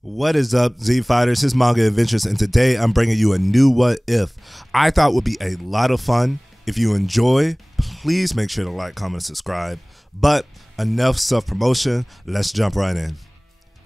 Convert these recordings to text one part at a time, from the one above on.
What is up, Z Fighters? It's Manga Adventures, and today I'm bringing you a new What If. I thought would be a lot of fun. If you enjoy, please make sure to like, comment, and subscribe. But enough self promotion, let's jump right in.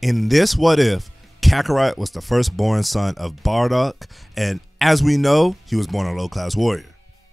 In this What If, Kakarot was the firstborn son of Bardock, and as we know, he was born a low class warrior.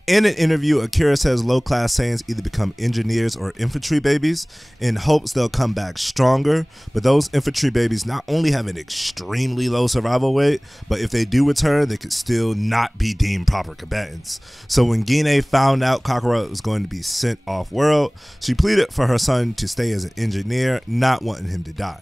In an interview, Akira says low class Saiyans either become engineers or infantry babies in hopes they'll come back stronger. But those infantry babies not only have an extremely low survival rate, but if they do return, they could still not be deemed proper combatants. So when Gine found out Kakarot was going to be sent off world, she pleaded for her son to stay as an engineer, not wanting him to die.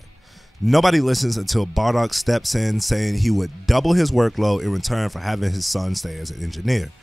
Nobody listens until Bardock steps in saying he would double his workload in return for having his son stay as an engineer.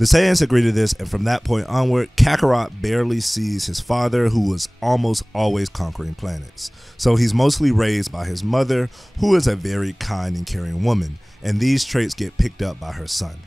The Saiyans agree to this, and from that point onward, Kakarot barely sees his father, who was almost always conquering planets. So he's mostly raised by his mother, who is a very kind and caring woman, and these traits get picked up by her son.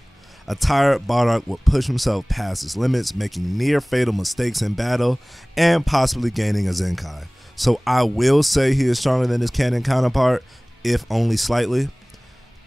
A tired Bardock would push himself past his limits, making near fatal mistakes in battle and possibly gaining a Zenkai. So I will say he is stronger than his canon counterpart, if only slightly.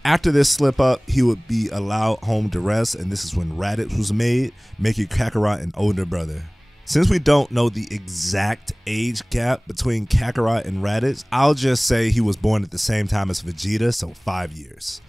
After this slip up, he would be allowed home to rest, and this is when Raditz was made, making Kakarot an older brother. Since we don't know the exact age gap between Kakarot and Raditz, I'll just say he was born at the same time as Vegeta, so five years.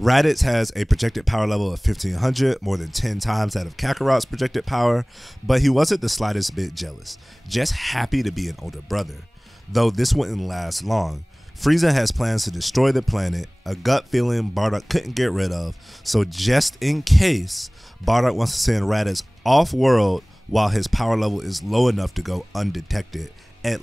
Raditz has a projected power level of 1500, more than 10 times that of Kakarot's projected power, but he wasn't the slightest bit jealous, just happy to be an older brother. Though this wouldn't last long, Frieza has plans to destroy the planet, a gut feeling Bardock couldn't get rid of. So just in case, Bardock wants to send Raditz off world while his power level is low enough to go undetected, at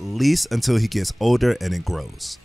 least until he gets older and it grows.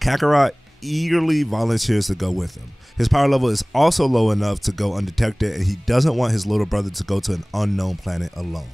Kakarot eagerly volunteers to go with him. His power level is also low enough to go undetected, and he doesn't want his little brother to go to an unknown planet alone.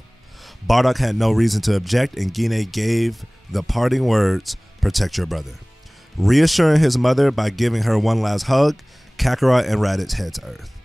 Bardock had no reason to object, and Gine gave the parting words protect your brother. Reassuring his mother by giving her one last hug, Kakarot and Raditz head to Earth.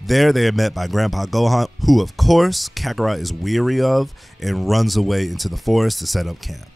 There, they are met by Grandpa Gohan, who, of course, Kakarot is weary of and runs away into the forest to set up camp.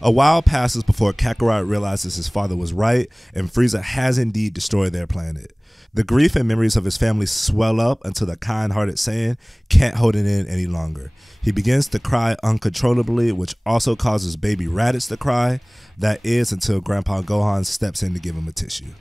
A while passes before Kakarot realizes his father was right and Frieza has indeed destroyed their planet. The grief and memories of his family swell up until the kind hearted Saiyan can't hold it in any longer. He begins to cry uncontrollably, which also causes baby Raditz to cry. That is until Grandpa Gohan steps in to give him a tissue.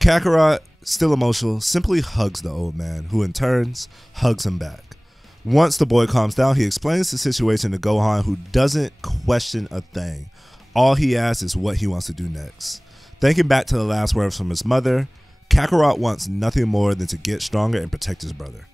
Kakarot, still emotional, simply hugs the old man, who in turns hugs him back. Once the boy calms down, he explains the situation to Gohan, who doesn't question a thing. All he asks is what he wants to do next. Thinking back to the last words from his mother, Kakarot wants nothing more than to get stronger and protect his brother.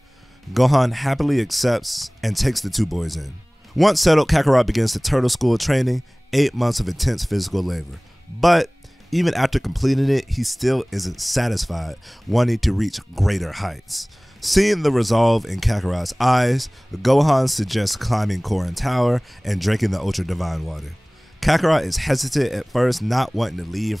Gohan happily accepts and takes the two boys in. Once settled, Kakarot begins the turtle school training, eight months of intense physical labor. But even after completing it, he still isn't satisfied, wanting to reach greater heights. Seeing the resolve in Kakarot's eyes, Gohan suggests climbing Korin Tower and drinking the Ultra Divine Water. Kakarot is hesitant at first, not wanting to leave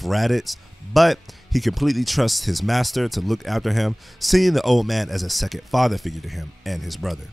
Raditz, but he completely trusts his master to look after him, seeing the old man as a second father figure to him and his brother.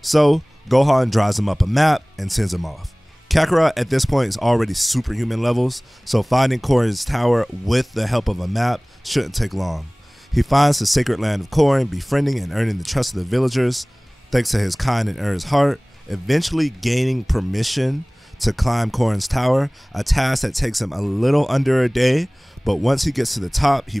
So, Gohan draws him up a map and sends him off. Kakarot at this point is already superhuman levels, so finding Korin's tower with the help of a map shouldn't take long. He finds the sacred land of Korin, befriending and earning the trust of the villagers, thanks to his kind and earnest heart, eventually gaining permission to climb Korin's tower, a task that takes him a little under a day, but once he gets to the top, he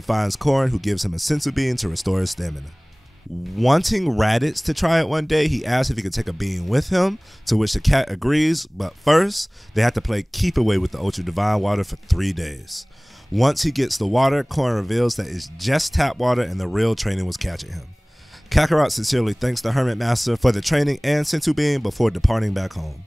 finds Korin who gives him a senzu bean to restore his stamina. Wanting Raditz to try it one day, he asks if he could take a bean with him, to which the cat agrees, but first, they have to play keep away with the Ultra Divine Water for three days. Once he gets the water, Korin reveals that it's just tap water and the real training was catching him. Kakarot sincerely thanks the Hermit Master for the training and Senzu Bean before departing back home.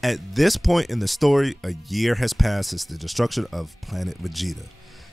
At this point in the story, a year has passed since the destruction of planet Vegeta.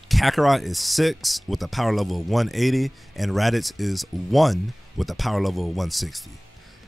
Kakarot is 6 with a power level of 180, and Raditz is 1 with a power level of 160.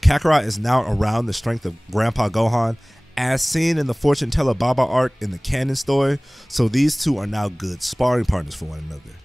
Kakarot is now around the strength of Grandpa Gohan, as seen in the Fortune Teller Baba arc in the canon story, so these two are now good sparring partners for one another.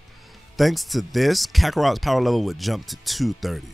Thanks to this, Kakarot's power level would jump to 230,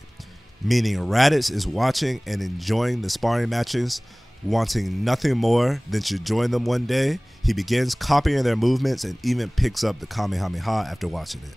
meaning Raditz is watching and enjoying the sparring matches, Wanting nothing more than to join them one day, he begins copying their movements and even picks up the Kamehameha after watching it.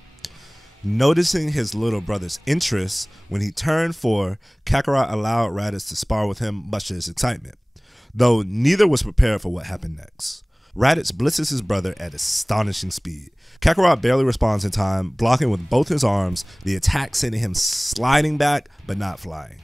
Noticing his little brother's interest, when he turned four, Kakarot allowed Raditz to spar with him, much to his excitement, though neither was prepared for what happened next. Raditz blitzes his brother at astonishing speed. Kakarot barely responds in time, blocking with both his arms, the attack sending him sliding back, but not flying.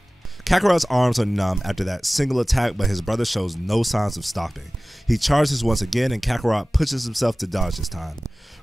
Kakarot's arms are numb after that single attack, but his brother shows no signs of stopping. He charges once again, and Kakarot pushes himself to dodge this time.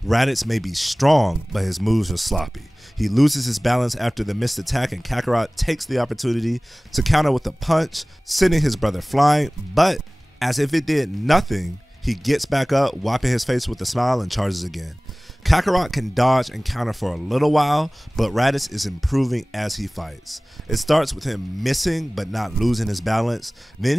Raditz may be strong, but his moves are sloppy. He loses his balance after the missed attack, and Kakarot takes the opportunity to counter with a punch, sending his brother flying. But as if it did nothing, he gets back up, wiping his face with a smile, and charges again. Kakarot can dodge and counter for a little while, but Raditz is improving as he fights. It starts with him missing but not losing his balance. Then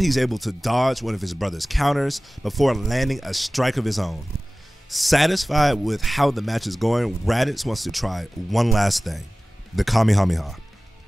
he's able to dodge one of his brother's counters before landing a strike of his own. Satisfied with how the match is going, Raditz wants to try one last thing the Kamehameha.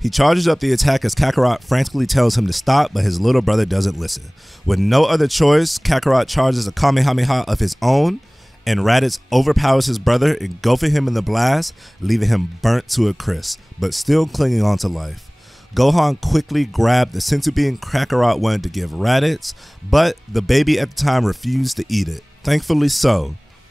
He charges up the attack as Kakarot frantically tells him to stop, but his little brother doesn't listen. With no other choice, Kakarot charges a Kamehameha of his own and Raditz overpowers his brother, engulfing him in the blast, leaving him burnt to a crisp, but still clinging on to life. Gohan quickly grabbed the senzu bean Kakarot wanted to give Raditz, but the baby at the time refused to eat it. Thankfully so.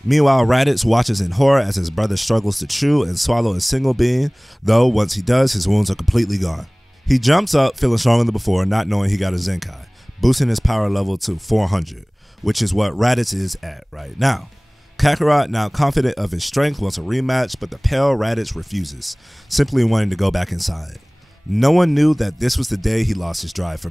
Meanwhile, Raditz watches in horror as his brother struggles to chew and swallow a single bean, though once he does, his wounds are completely gone. He jumps up, feeling stronger than before, not knowing he got a Zenkai, boosting his power level to 400, which is what Raditz is at right now. Kakarot, now confident of his strength, wants a rematch, but the pale Raditz refuses, simply wanting to go back inside. No one knew that this was the day he lost his drive for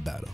battle.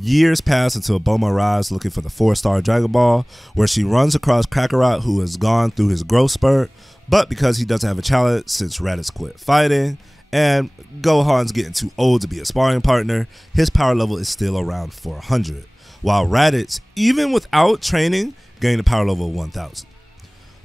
Years pass until Bulma arrives looking for the four star Dragon Ball, where she runs across Kakarot, who has gone through his growth spurt, but because he doesn't have a challenge since Raditz quit fighting, and Gohan's getting too old to be a sparring partner, his power level is still around 400, while Raditz, even without training, gained a power level of 1000.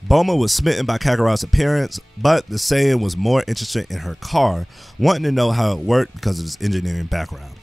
Bulma was smitten by Kakarot's appearance, but the Saiyan was more interested in her car, wanting to know how it worked because of his engineering background.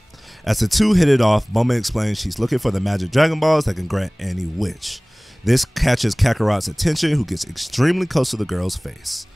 As the two hit it off, Bulma explains she's looking for the magic Dragon Balls that can grant any wish. This catches Kakarot's attention, who gets extremely close to the girl's face,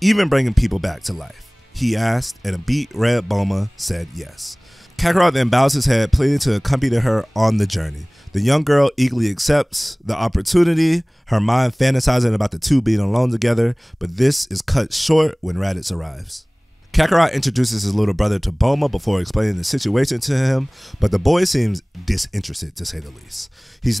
even bringing people back to life. He asked, and a beet red Bulma said yes. Kakarot then bows his head, pleading to accompany her on the journey. The young girl eagerly accepts the opportunity, her mind fantasizing about the two being alone together, but this is cut short when Raditz arrives. Kakarot introduces his little brother to Bulma before explaining the situation to him, but the boy seems disinterested to say the least. He's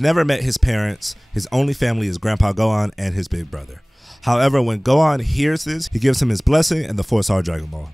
never met his parents, his only family is Grandpa Gohan and his big brother. However, when Gohan hears this, he gives him his blessing and the 4 star Dragon Ball.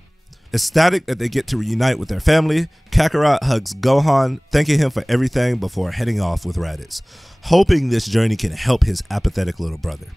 Ecstatic that they get to reunite with their family, Kakarot hugs Gohan, thanking him for everything before heading off with Raditz, hoping this journey can help his apathetic little brother.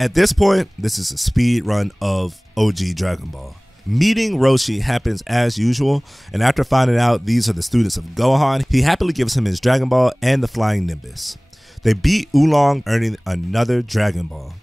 At this point, this is a speed run of OG Dragon Ball. Meeting Roshi happens as usual, and after finding out these are the students of Gohan, he happily gives him his Dragon Ball and the Flying Nimbus. They beat Oolong, earning another Dragon Ball.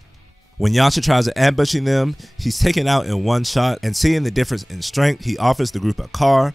When Yamcha tries to ambushing them, he's taken out in one shot, and seeing the difference in strength, he offers the group a car.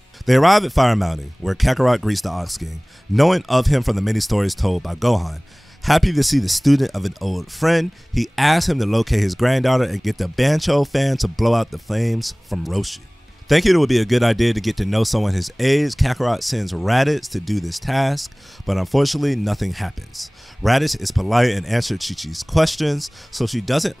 They arrive at Fire Mountain, where Kakarot greets the Ox King, knowing of him from the many stories told by Gohan. Happy to see the student of an old friend, he asks him to locate his granddaughter and get the Bansho fan to blow out the flames from Roshi. Thinking it would be a good idea to get to know someone his age, Kakarot sends Raditz to do this task, but unfortunately, nothing happens. Raditz is polite and answers Chi Chi's questions, so she doesn't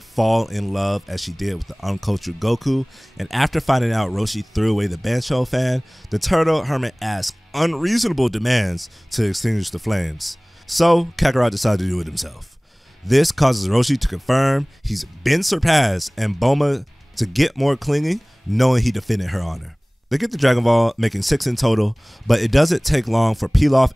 fall in love as she did with the uncultured Goku. And after finding out Roshi threw away the Bansho fan, the turtle hermit asks unreasonable demands to extinguish the flames. So Kakarot decided to do it himself. This causes Roshi to confirm he's been surpassed and Bulma to get more clingy, knowing he defended her honor. They get the Dragon Ball, making six in total, but it doesn't take long for Pilaf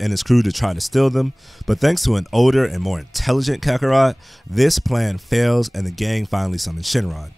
and his crew to try to steal them. But thanks to an older and more intelligent Kakarot, this plan fails and the gang finally summons Shenron.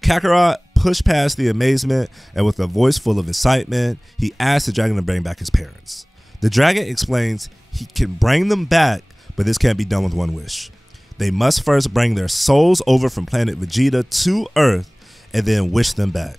Kakarot pushed past the amazement and with a voice full of excitement, he asks the dragon to bring back his parents. The dragon explains he can bring them back, but this can't be done with one wish. They must first bring their souls over from planet Vegeta to Earth and then wish them back.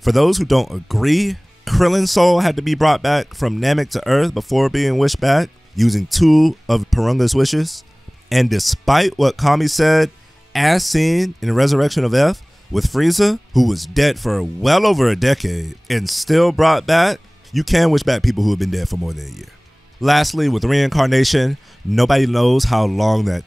For those who don't agree, Krillin's soul had to be brought back from Namek to Earth before being wished back using two of Porunga's wishes. And despite what Kami said, as seen in the Resurrection of F, with Frieza, who was dead for well over a decade and still brought back, you can wish back people who have been dead for more than a year. Lastly, with reincarnation, nobody knows how long that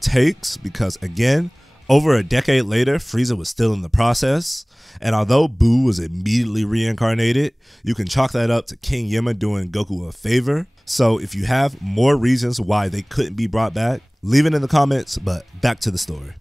takes because, again, over a decade later, Frieza was still in the process. And although Boo was immediately reincarnated, you can chalk that up to King Yemma doing Goku a favor. So if you have more reasons why they couldn't be brought back, leave it in the comments, but back to the story.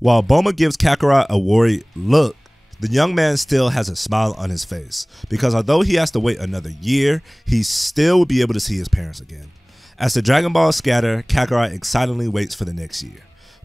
While Bulma gives Kakarot a worried look, the young man still has a smile on his face because although he has to wait another year, he still will be able to see his parents again. As the Dragon Balls scatter, Kakarot excitedly waits for the next year.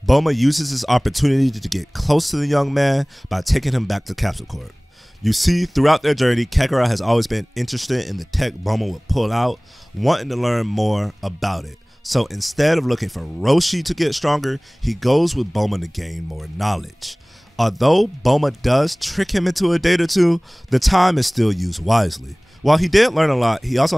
Bulma uses this opportunity to get close to the young man by taking him back to Capsule Corp. You see, throughout their journey, Kakarot has always been interested in the tech Bulma would pull out, wanting to learn more about it. So instead of looking for Roshi to get stronger, he goes with Bulma to gain more knowledge. Although Bulma does trick him into a date or two, the time is still used wisely. While he did learn a lot, he also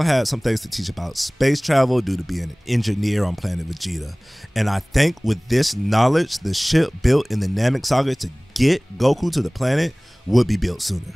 had some things to teach about space travel due to being an engineer on planet Vegeta. And I think with this knowledge, the ship built in the Namek Saga to get Goku to the planet would be built sooner.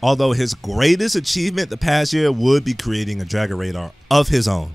Although his greatest achievement the past year would be creating a Dragon Radar of his own.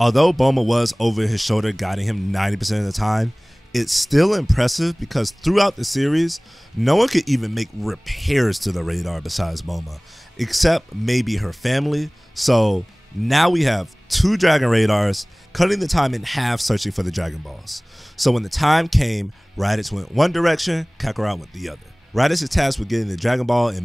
Although Bulma was over his shoulder guiding him 90% of the time, it's still impressive because throughout the series, no one could even make repairs to the radar besides Bulma, except maybe her family. So now we have two Dragon Radars, cutting the time in half searching for the Dragon Balls. So when the time came, Raditz went one direction, Kakarot went the other. Raditz is tasked with getting the Dragon Ball in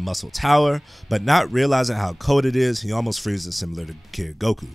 Muscle Tower, but not realizing how cold it is, he almost freezes similar to Kid Goku.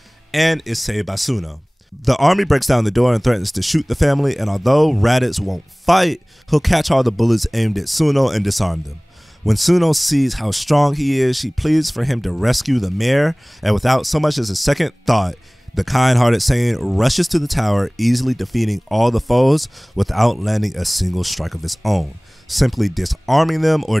And is saved by Suno. The army breaks down the door and threatens to shoot the family, and although Raditz won't fight, he'll catch all the bullets aimed at Suno and disarm them. When Suno sees how strong he is, she pleads for him to rescue the mayor, and without so much as a second thought, the kind hearted Saiyan rushes to the tower, easily defeating all the foes without landing a single strike of his own, simply disarming them or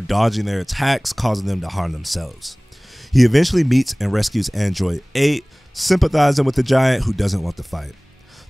dodging their attacks, causing them to harm themselves. He eventually meets and rescues Android 8, sympathizing with the giant who doesn't want to fight.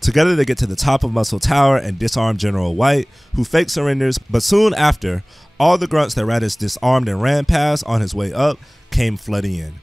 Together, they get to the top of Muscle Tower and disarm General White, who fake surrenders, but soon after, all the grunts that Raditz disarmed and ran past on his way up came flooding in.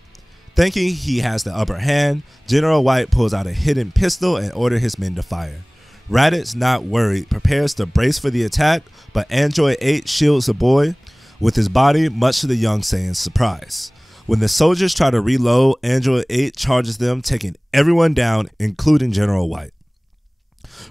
Thinking he has the upper hand, General White pulls out a hidden pistol and orders his men to fire. Raditz, not worried, prepares to brace for the attack, but Android 8 shields the boy with his body, much to the young Saiyan's surprise. When the soldiers try to reload, Android 8 charges them, taking everyone down, including General White.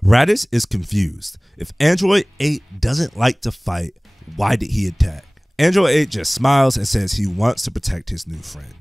Raditz is confused. If Android 8 doesn't like to fight, why did he attack? Android 8 just smiles and says he wants to protect his new friend.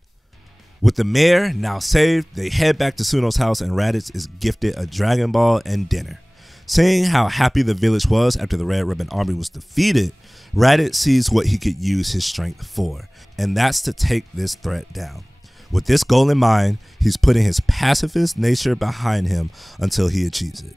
With the mayor now saved, they head back to Suno's house and Raditz is gifted a Dragon Ball and dinner. Seeing how happy the village was after the Red Ribbon Army was defeated, Raditz sees what he could use his strength for, and that's to take this threat down. With this goal in mind, he's putting his pacifist nature behind him until he achieves it.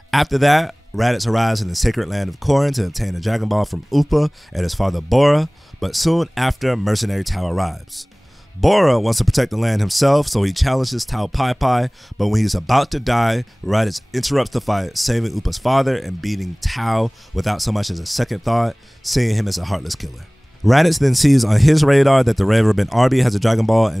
After that, Raditz arrives in the sacred land of Korin to obtain a Dragon Ball from Upa and his father Bora, but soon after, Mercenary Tao arrives. Bora wants to protect the land himself, so he challenges Tao Pai Pai, but when he's about to die, Raditz interrupts the fight, saving Upa's father and beating Tao without so much as a second thought, seeing him as a heartless killer. Raditz then sees on his radar that the Red Ribbon Army has a Dragon Ball and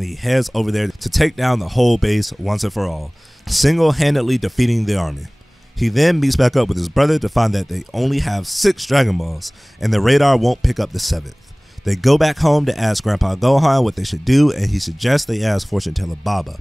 he heads over there to take down the whole base once and for all, single handedly defeating the army. He then meets back up with his brother to find that they only have six Dragon Balls, and the radar won't pick up the seventh. They go back home to ask Grandpa Gohan what they should do, and he suggests they ask fortune teller Baba.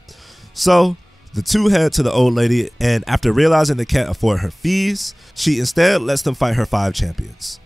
So, the two head to the old lady, and after realizing they can't afford her fees, she instead lets them fight her five champions.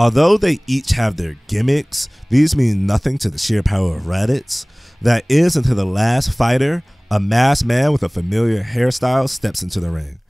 Although they each have their gimmicks, these mean nothing to the sheer power of Raditz. That is until the last fighter, a masked man with a familiar hairstyle, steps into the ring.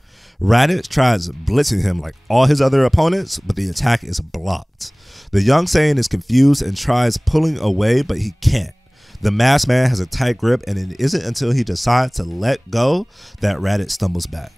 Raditz tries blitzing him like all his other opponents, but the attack is blocked. The young Saiyan is confused and tries pulling away, but he can't. The masked man has a tight grip, and it isn't until he decides to let go that Raditz stumbles back.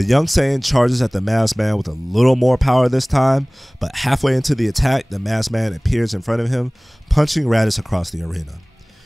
The young Saiyan charges at the masked man with a little more power this time, but halfway into the attack, the masked man appears in front of him, punching Raditz across the arena.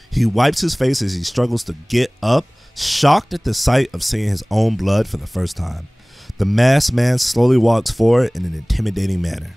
He wipes his face as he struggles to get up, shocked at the sight of seeing his own blood for the first time. The masked man slowly walks forward in an intimidating manner.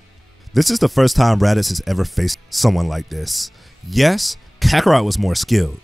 This is the first time Raditz has ever faced someone like this. Yes, Kakarot was more skilled,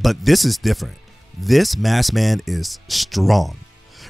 but this is different. This masked man is strong.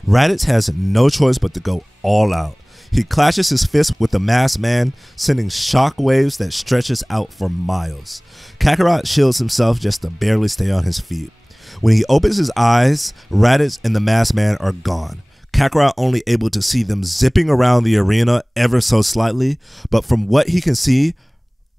Raditz has no choice but to go all out. He clashes his fist with the masked man, sending shockwaves that stretches out for miles. Kakarot shields himself just to barely stay on his feet. When he opens his eyes, Raditz and the masked man are gone. Kakarot only able to see them zipping around the arena ever so slightly, but from what he can see,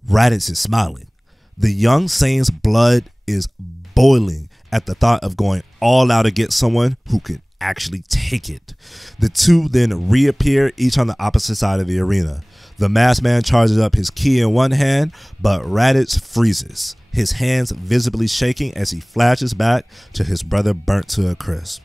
Raditz is smiling. The young Saiyan's blood is boiling at the thought of going all out against someone who can actually take it. The two then reappear, each on the opposite side of the arena. The masked man charges up his ki in one hand, but Raditz freezes, his hands visibly shaking as he flashes back to his brother burnt to a crisp.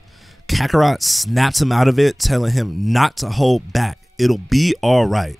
Kakarot snaps him out of it, telling him not to hold back. It'll be alright.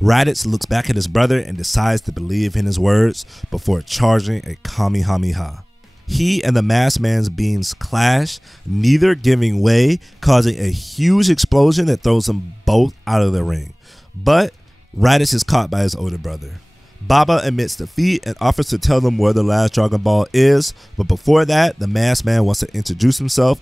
Raditz looks back at his brother and decides to believe in his words before charging a Kamehameha. He and the masked man's beams clash, neither giving way, causing a huge explosion that throws them both out of the ring. But Raditz is caught by his older brother. Baba admits defeat and offers to tell them where the last Dragon Ball is, but before that, the masked man wants to introduce himself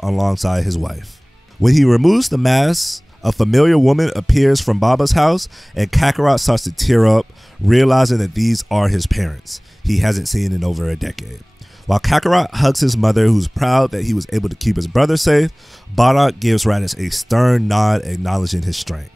alongside his wife. When he removes the mask, a familiar woman appears from Baba's house, and Kakarot starts to tear up, realizing that these are his parents. He hasn't seen in over a decade. While Kakarot hugs his mother, who's proud that he was able to keep his brother safe, Bardock gives Raditz a stern nod acknowledging his strength.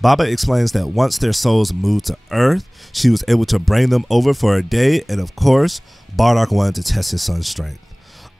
Baba explains that once their souls moved to Earth, she was able to bring them over for a day, and of course, Bardock wanted to test his son's strength.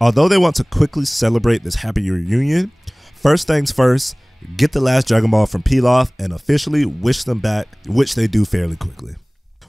Although they want to quickly celebrate this happy reunion, first things first, get the last Dragon Ball from Pilaf and officially wish them back, which they do fairly quickly.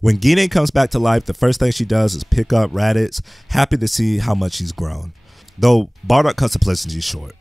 When Gine comes back to life, the first thing she does is pick up Raditz, happy to see how much he's grown. Though Bardock cuts the pleasantries short.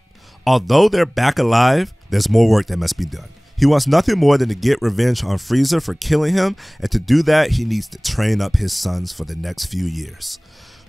Although they're back alive, there's more work that must be done. He wants nothing more than to get revenge on Frieza for killing him, and to do that, he needs to train up his sons for the next few years.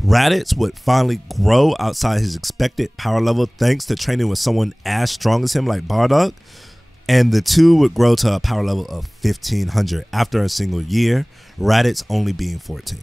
Raditz would finally grow outside his expected power level thanks to training with someone as strong as him like Bardock, and the two would grow to a power level of 1500 after a single year, Raditz only being 14.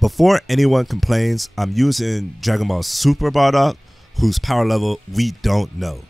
Before anyone complains, I'm using Dragon Ball Super Bardock, whose power level we don't know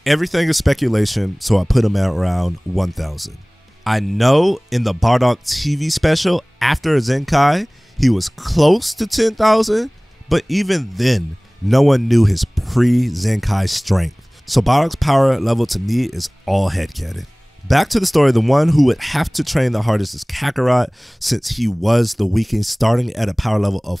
everything is speculation, so I put him at around 1,000. I know in the Bardock TV special after Zenkai, he was close to 10,000, but even then, no one knew his pre Zenkai strength. So Bardock's power level to me is all headcanon. Back to the story, the one who would have to train the hardest is Kakarot, since he was the weakest, starting at a power level of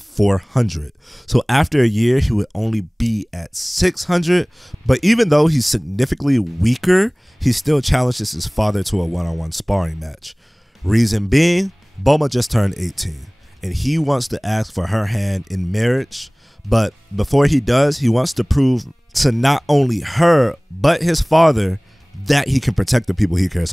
400. So after a year, he would only be at 600. But even though he's significantly weaker, he still challenges his father to a one on one sparring match. Reason being, Bulma just turned 18, and he wants to ask for her hand in marriage. But before he does, he wants to prove to not only her, but his father that he can protect the people he cares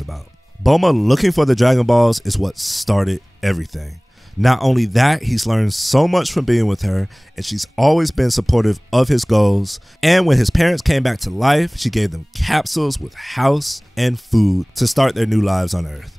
about. Bulma looking for the Dragon Balls is what started everything. Not only that, he's learned so much from being with her, and she's always been supportive of his goals. And when his parents came back to life, she gave them capsules with house and food to start their new lives on Earth.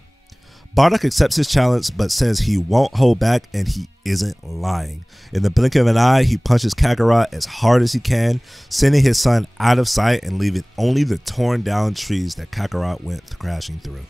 Bardock accepts his challenge but says he won't hold back and he isn't lying. In the blink of an eye, he punches Kakarot as hard as he can, sending his son out of sight and leaving only the torn down trees that Kakarot went crashing through.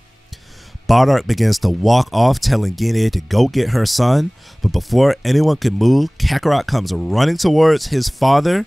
Bardock begins to walk off, telling Gine to go get her son, but before anyone can move, Kakarot comes running towards his father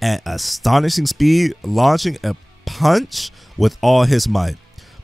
at astonishing speed, launching a punch with all his might.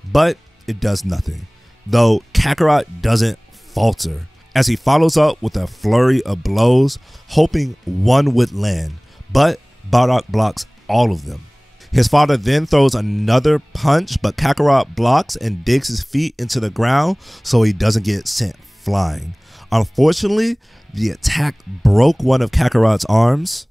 But it does nothing though Kakarot doesn't falter as he follows up with a flurry of blows, hoping one would land, but Bardock blocks all of them. His father then throws another punch, but Kakarot blocks and digs his feet into the ground so he doesn't get sent flying. Unfortunately, the attack broke one of Kakarot's arms,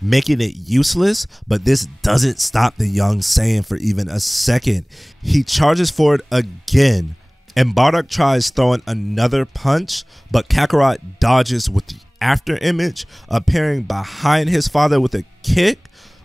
making it useless, but this doesn't stop the young Saiyan for even a second. He charges forward again, and Bardock tries throwing another punch, but Kakarot dodges with the after image, appearing behind his father with a kick,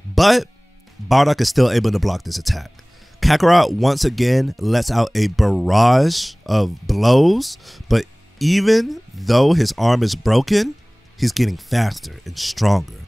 but Bardock is still able to block this attack. Kakarot once again lets out a barrage of blows, but even though his arm is broken, he's getting faster and stronger.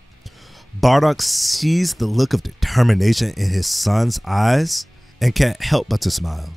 Bardock sees the look of determination in his son's eyes and can't help but to smile.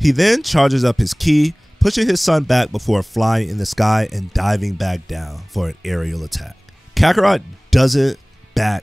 He then charges up his ki, pushing his son back before flying in the sky and diving back down for an aerial attack. Kakarot doesn't back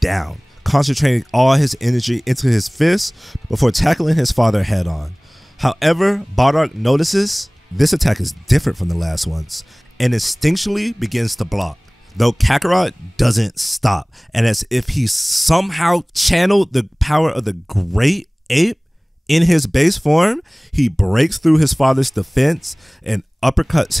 down, concentrating all his energy into his fists before tackling his father head on. However, Bardock notices this attack is different from the last ones and instinctually begins to block. Though Kakarot doesn't stop, and as if he somehow channeled the power of the great ape in his base form, he breaks through his father's defense and uppercuts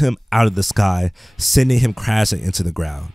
him out of the sky, sending him crashing into the ground.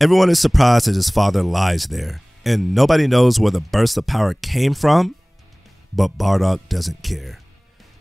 Everyone is surprised that his father lies there, and nobody knows where the burst of power came from, but Bardock doesn't care.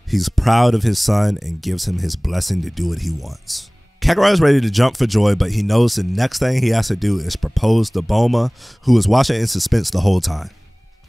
He's proud of his son and gives him his blessing to do what he wants. Kakarot is ready to jump for joy, but he knows the next thing he has to do is propose to Bulma, who is watching in suspense the whole time.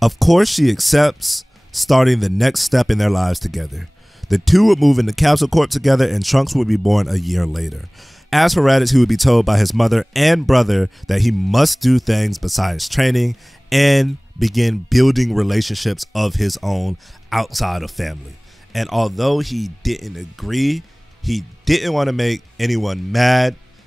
Of course, she accepts, starting the next step in their lives together. The two would move into Capsule Corp together, and Trunks would be born a year later. As for Raditz, he would be told by his mother and brother that he must do things besides training and begin building relationships of his own outside of family. And although he didn't agree, he didn't want to make anyone mad,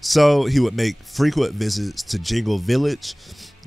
so he would make frequent visits to Jingle Village,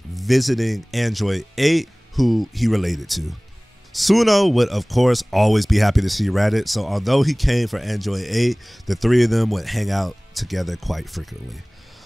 visiting Android 8, who he related to. Suno would, of course, always be happy to see Raditz, so although he came for Android 8, the three of them would hang out together quite frequently.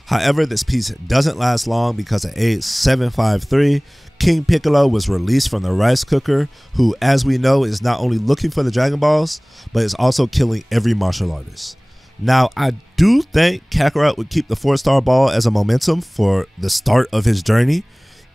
However, this peace doesn't last long because at age 753, King Piccolo was released from the rice cooker, who, as we know, is not only looking for the Dragon Balls, but is also killing every martial artist. Now, I do think Kakarot would keep the four star ball as a momentum for the start of his journey,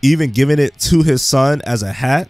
even giving it to his son as a hat.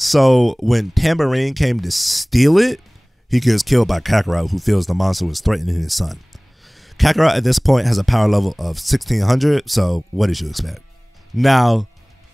So when Tambourine came to steal it, he gets killed by Kakarot, who feels the monster was threatening his son. Kakarot at this point has a power level of 1600, so what did you expect? Now,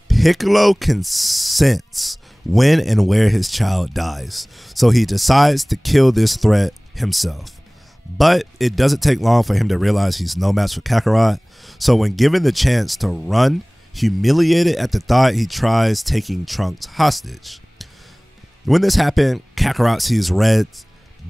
Piccolo can sense when and where his child dies, so he decides to kill this threat himself. But it doesn't take long for him to realize he's no match for Kakarot, so when given the chance to run, humiliated at the thought, he tries taking Trunks hostage. When this happened, Kakarot sees red,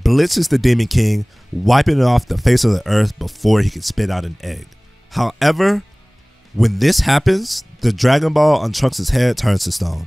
blitzes the Demon King, wiping it off the face of the earth before he can spit out an egg. However, when this happens, the Dragon Ball on Trunks' head turns to stone.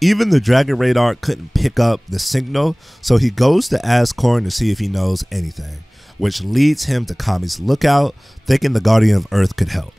Even the Dragon Radar couldn't pick up the signal, so he goes to ask Korin to see if he knows anything, which leads him to Kami's lookout, thinking the Guardian of Earth could help.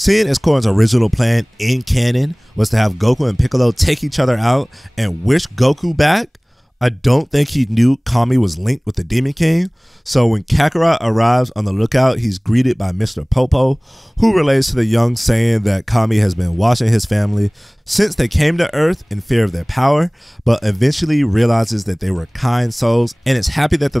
Seeing as Korin's original plan in canon was to have Goku and Piccolo take each other out and wish Goku back, I don't think he knew Kami was linked with the Demon King. So when Kakarot arrives on the lookout, he's greeted by Mr. Popo, who relates to the young Saiyan that Kami has been watching his family since they came to Earth in fear of their power, but eventually realizes that they were kind souls and is happy that they're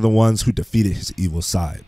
the ones who defeated his evil side.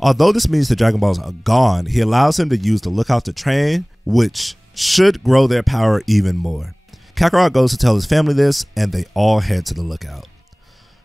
Although this means the Dragon Balls are gone, he allows him to use the lookout to train, which should grow their power even more. Kakarot goes to tell his family this, and they all head to the lookout.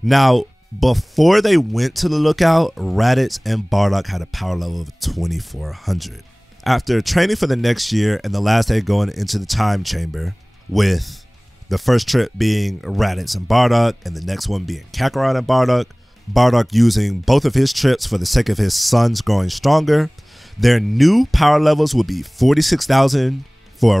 Now, before they went to the lookout, Raditz and Bardock had a power level of 2400. After training for the next year and the last day going into the time chamber, with the first trip being Raditz and Bardock, and the next one being Kakarot and Bardock, Bardock using both of his trips for the sake of his sons growing stronger, their new power levels would be 46,000 for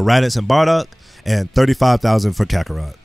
Raditz and Bardock and 35,000 for Kakarot.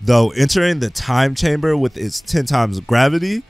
Though entering the time chamber with its 10 times gravity,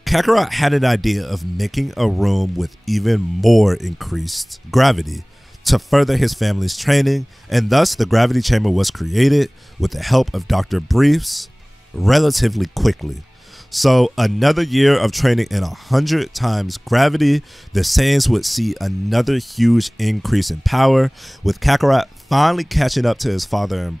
Kakarot had an idea of making a room with even more increased gravity to further his family's training, and thus the gravity chamber was created with the help of Dr. Briefs relatively quickly. So another year of training in a hundred times gravity, the Saiyans would see another huge increase in power, with Kakarot finally catching up to his father and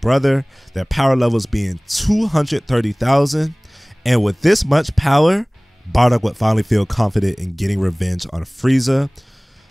brother, their power levels being 230,000. And with this much power, Bardock would finally feel confident in getting revenge on Frieza.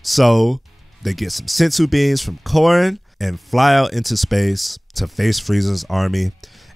So They get some Senzu beans from Korin and fly out into space to face Frieza's army.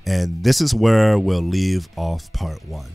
And this is where we'll leave off part one.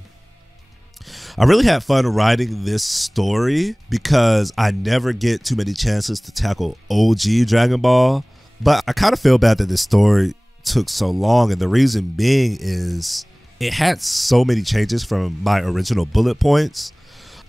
I really had fun writing this story because I never get too many chances to tackle OG Dragon Ball. But I kind of feel bad that this story took so long. And the reason being is it had so many changes from my original bullet points.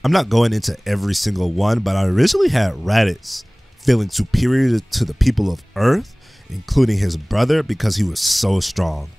I'm not going into every single one, but I originally had Raditz feeling superior to the people of Earth, including his brother, because he was so strong.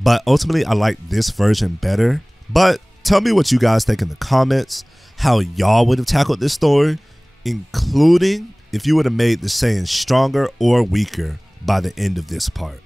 But ultimately, I like this version better. But tell me what you guys think in the comments, how y'all would have tackled this story, including if you would have made the Saiyan stronger or weaker by the end of this part.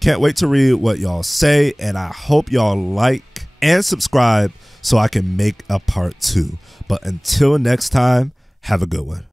Can't wait to read what y'all say, and I hope y'all like and subscribe so I can make a part two. But until next time, have a good one.